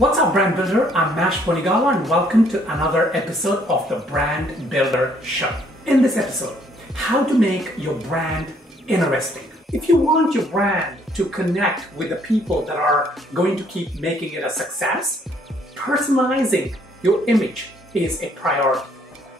What's up, brand builder? I'm Mash Bonigala, and welcome to another episode of the Brand Builder Show. In this episode, how to make your brand interesting. If you want your brand to connect with the people that are going to keep making it a success, personalizing your image is a priority.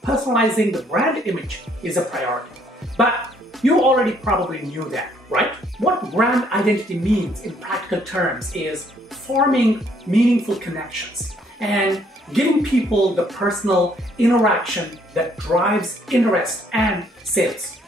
Personalizing the brand image is a priority. But you already probably knew that, right? What brand identity means in practical terms is forming meaningful connections and giving people the personal interaction that drives interest and sales.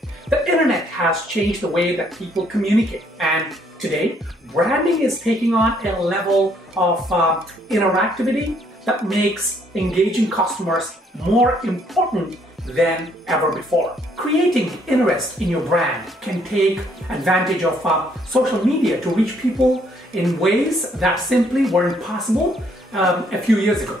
The internet has changed the way that people communicate, and today, branding is taking on a level of uh, interactivity that makes engaging customers more important than ever before. Creating interest in your brand can take advantage of uh, social media to reach people in ways that simply weren't possible um, a few years ago.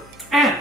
And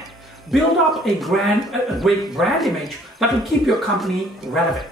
build up a, grand, a great brand image that will keep your company relevant.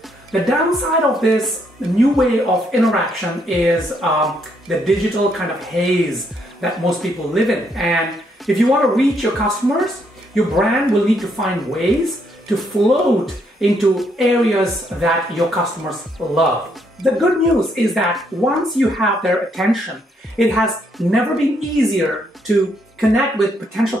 The downside of this new way of interaction is um, the digital kind of haze that most people live in. And if you want to reach your customers, your brand will need to find ways to float into areas that your customers love. The good news is that once you have their attention, it has never been easier to connect with potential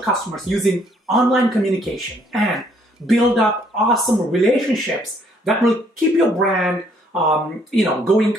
customers using online communication and build up awesome relationships that will keep your brand, um, you know, going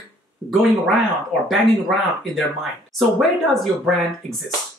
going around or banging around in their mind. So where does your brand exist?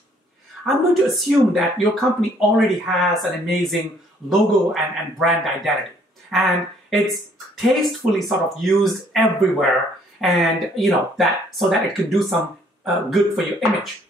I'm going to assume that your company already has an amazing logo and, and brand identity. And it's tastefully sort of used everywhere and you know that so that it can do some uh, good for your image.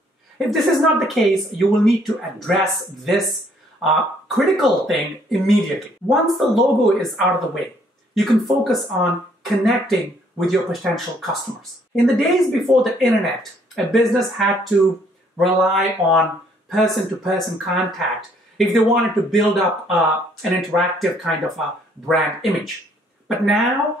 If this is not the case, you will need to address this uh, critical thing immediately. Once the logo is out of the way, you can focus on connecting with your potential customers. In the days before the internet, a business had to rely on person to person contact if they wanted to build up uh, an interactive kind of a brand image. But now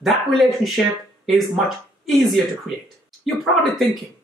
that relationship is much easier to create. You're probably thinking,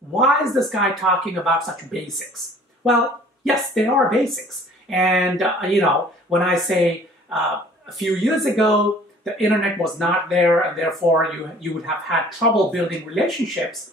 why is this guy talking about such basics? Well, yes, they are basics. And, uh, you know, when I say uh, a few years ago, the internet was not there and therefore you, you would have had trouble building relationships,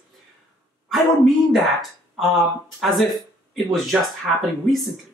I don't mean that um, as if it was just happening recently.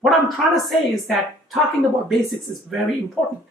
What I'm trying to say is that talking about basics is very important.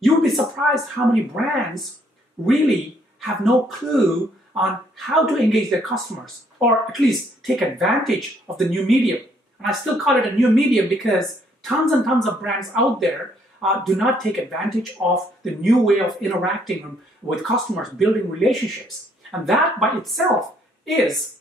You'll be surprised how many brands really have no clue on how to engage their customers, or at least take advantage of the new medium. And I still call it a new medium because tons and tons of brands out there uh, do not take advantage of the new way of interacting with customers, building relationships. And that by itself is,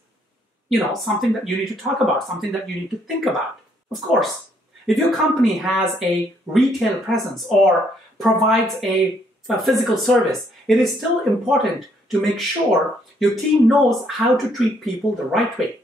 you know, something that you need to talk about, something that you need to think about. Of course, if your company has a retail presence or provides a, a physical service, it is still important to make sure your team knows how to treat people the right way.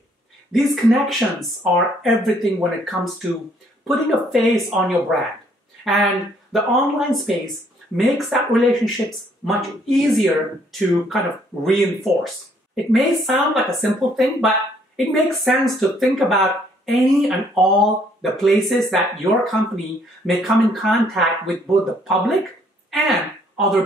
These connections are everything when it comes to putting a face on your brand. And the online space makes that relationships much easier to kind of reinforce. It may sound like a simple thing, but it makes sense to think about any and all the places that your company may come in contact with both the public and other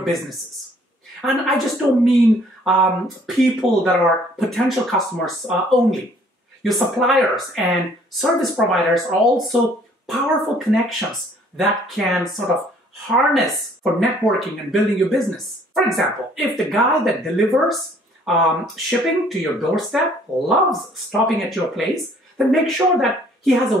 businesses. And I just don't mean um, people that are potential customers uh, only. Your suppliers and service providers are also powerful connections that can sort of harness for networking and building your business. For example, if the guy that delivers um, shipping to your doorstep loves stopping at your place, then make sure that he has a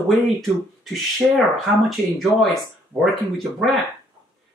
way to, to share how much he enjoys working with your brand.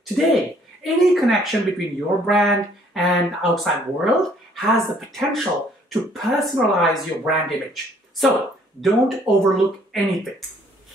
Today, any connection between your brand and outside world has the potential to personalize your brand image. So don't overlook anything.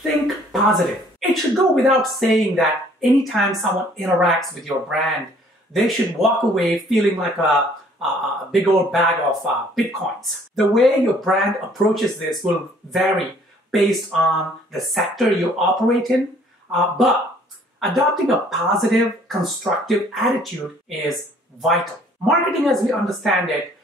Think positive. It should go without saying that anytime someone interacts with your brand, they should walk away feeling like a a big old bag of uh, bitcoins. The way your brand approaches this will vary based on the sector you operate in, uh, but adopting a positive, constructive attitude is vital. Marketing as we understand it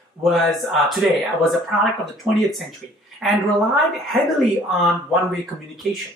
was uh, today was a product of the 20th century and relied heavily on one-way communication.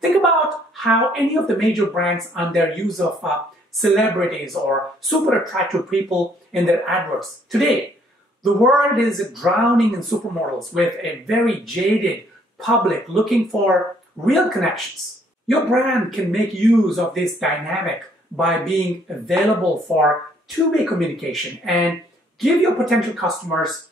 Think about how any of the major brands and their use of uh, celebrities or super attractive people in their adverts. Today, the world is drowning in supermodels with a very jaded public looking for real connections. Your brand can make use of this dynamic by being available for two-way communication and give your potential customers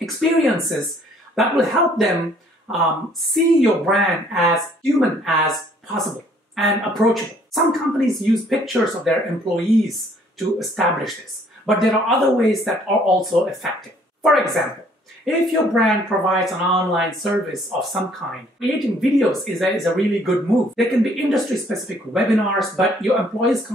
experiences that will help them um, see your brand as human as possible and approachable. Some companies use pictures of their employees to establish this, but there are other ways that are also effective. For example, if your brand provides an online service of some kind, creating videos is a, is a really good move. There can be industry specific webinars, but your employees can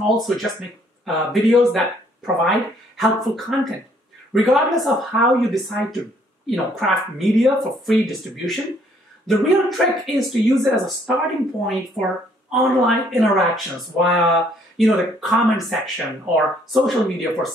also just make uh, videos that provide helpful content. Regardless of how you decide to you know, craft media for free distribution, the real trick is to use it as a starting point for online interactions via you know, the comment section or social media for,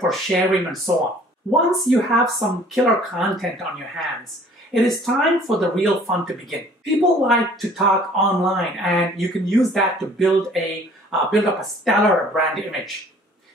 for sharing and so on. Once you have some killer content on your hands, it is time for the real fun to begin. People like to talk online and you can use that to build, a, uh, build up a stellar brand image.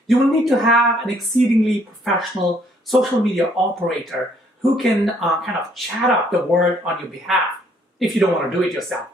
You will need to have an exceedingly professional social media operator who can uh, kind of chat up the word on your behalf if you don't want to do it yourself.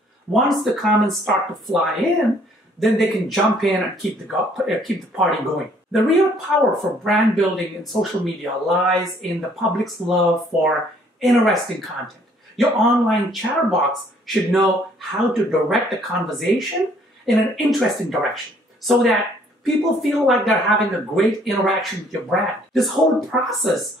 Once the comments start to fly in, then they can jump in and keep the, uh, keep the party going. The real power for brand building in social media lies in the public's love for interesting content. Your online chatterbox should know how to direct the conversation in an interesting direction so that people feel like they're having a great interaction with your brand. This whole process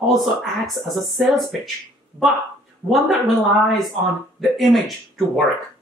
also acts as a sales pitch, but one that relies on the image to work.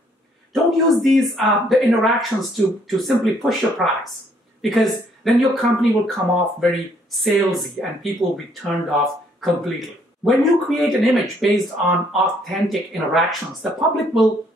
Don't use these uh, the interactions to, to simply push your products because then your company will come off very salesy and people will be turned off completely. When you create an image based on authentic interactions, the public will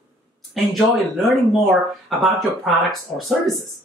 enjoy learning more about your products or services.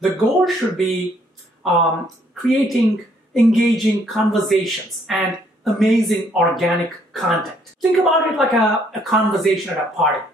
The goal should be um, creating engaging conversations and amazing organic content. Think about it like a, a conversation at a party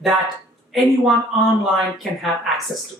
that anyone online can have access to.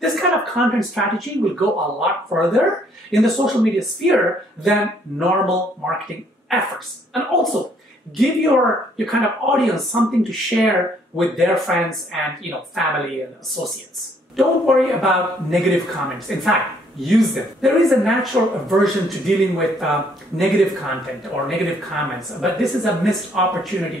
This kind of content strategy will go a lot further in the social media sphere than normal marketing efforts. And also, give your, your kind of audience something to share with their friends and you know family and associates. Don't worry about negative comments. In fact, use them. There is a natural aversion to dealing with uh, negative content or negative comments, but this is a missed opportunity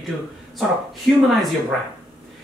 to sort of humanize your brand.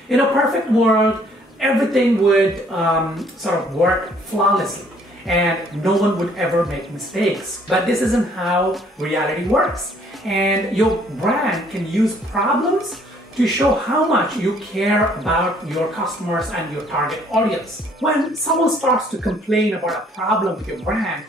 In a perfect world, everything would um, sort of work flawlessly and no one would ever make mistakes. But this isn't how reality works. And your brand can use problems to show how much you care about your customers and your target audience. When someone starts to complain about a problem with your brand,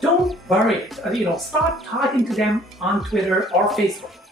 don't it. You know, start talking to them on Twitter or Facebook.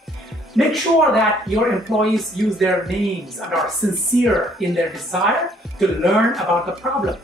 Make sure that your employees use their names and are sincere in their desire to learn about the problem.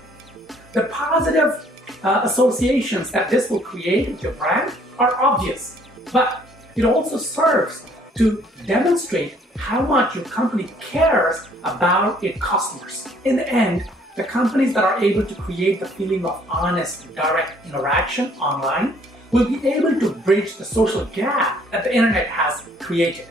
The positive uh, associations that this will create with your brand are obvious, but it also serves to demonstrate how much your company cares about its customers. In the end, the companies that are able to create the feeling of honest, direct interaction online will be able to bridge the social gap that the internet has created.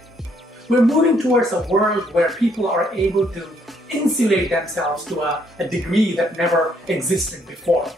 We're moving towards a world where people are able to insulate themselves to a, a degree that never existed before.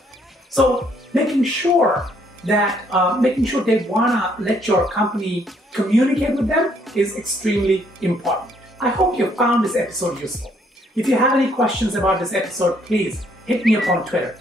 So making sure that uh, making sure they wanna let your company communicate with them is extremely important. I hope you found this episode useful. If you have any questions about this episode, please hit me up on Twitter.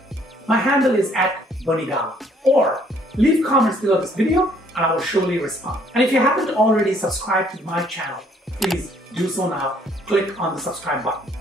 My handle is at Bonigala. Or leave comments below this video and I will surely respond. And if you haven't already subscribed to my channel, please do so now. Click on the subscribe button.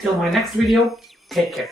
Till my next video, take care.